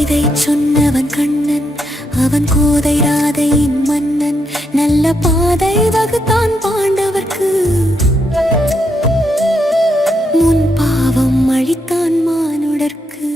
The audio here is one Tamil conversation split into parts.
இதை சொன்னவன் கண்ணன் அவன் கோதை ராதையின் மன்னன். நல்ல பாதை வகுத்தான் பாண்டவர்க்கு. முன் பாவம் அழித்தான் மானுடர்க்கு.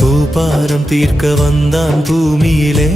பூபாரம் தீர்க்க வந்தான் பூமியிலே.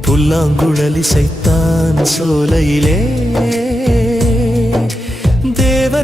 புல்லாங்குழல் இசைத்தான் சோலையிலே.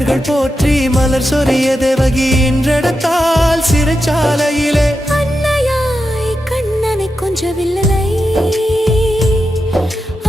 தேவர்கள் போற்றி மலர் சொரிய தேவகி என்றெடுத்தால் சிறைச்சாலையிலே. அன்னையாய் கண்ணனை கொஞ்சவில்லை.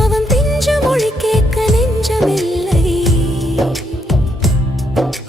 அவன் பிஞ்சு மொழி கேட்க நெஞ்சமில்லை.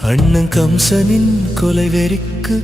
அண்ணன் கம்சனின் கொலை வெறிக்கு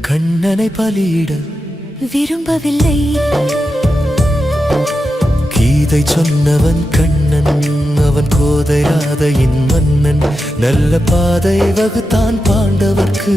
கண்ணனை பலியிட விரும்பவில்லை. கீதை சொன்னவன் கண்ணன். அவன் கோதையாத என் மன்னன் நல்ல பாதை வகுத்தான் பாண்டவர்க்கு.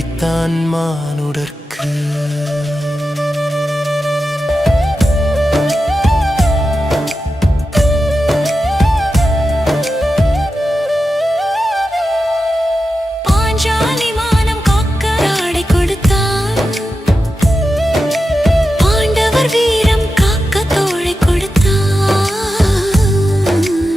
பாவம் அழித்தான்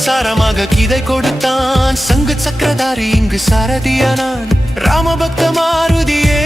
பாரதத்தின் சாரமாக கீதை கொடுத்தான். சங்கு சக்கரதாரி இங்கு சாரதியானான். ராமபக்த மாருதியே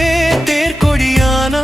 தேர்கொடியானான்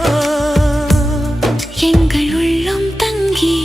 எங்கள் உள்ளம் தங்கி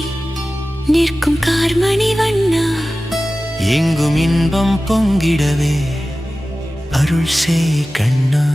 நிற்கும் கார்மணி வண்ணா. எங்கும் இன்பம் பொங்கிடவே அருள் செய் கண்ணா.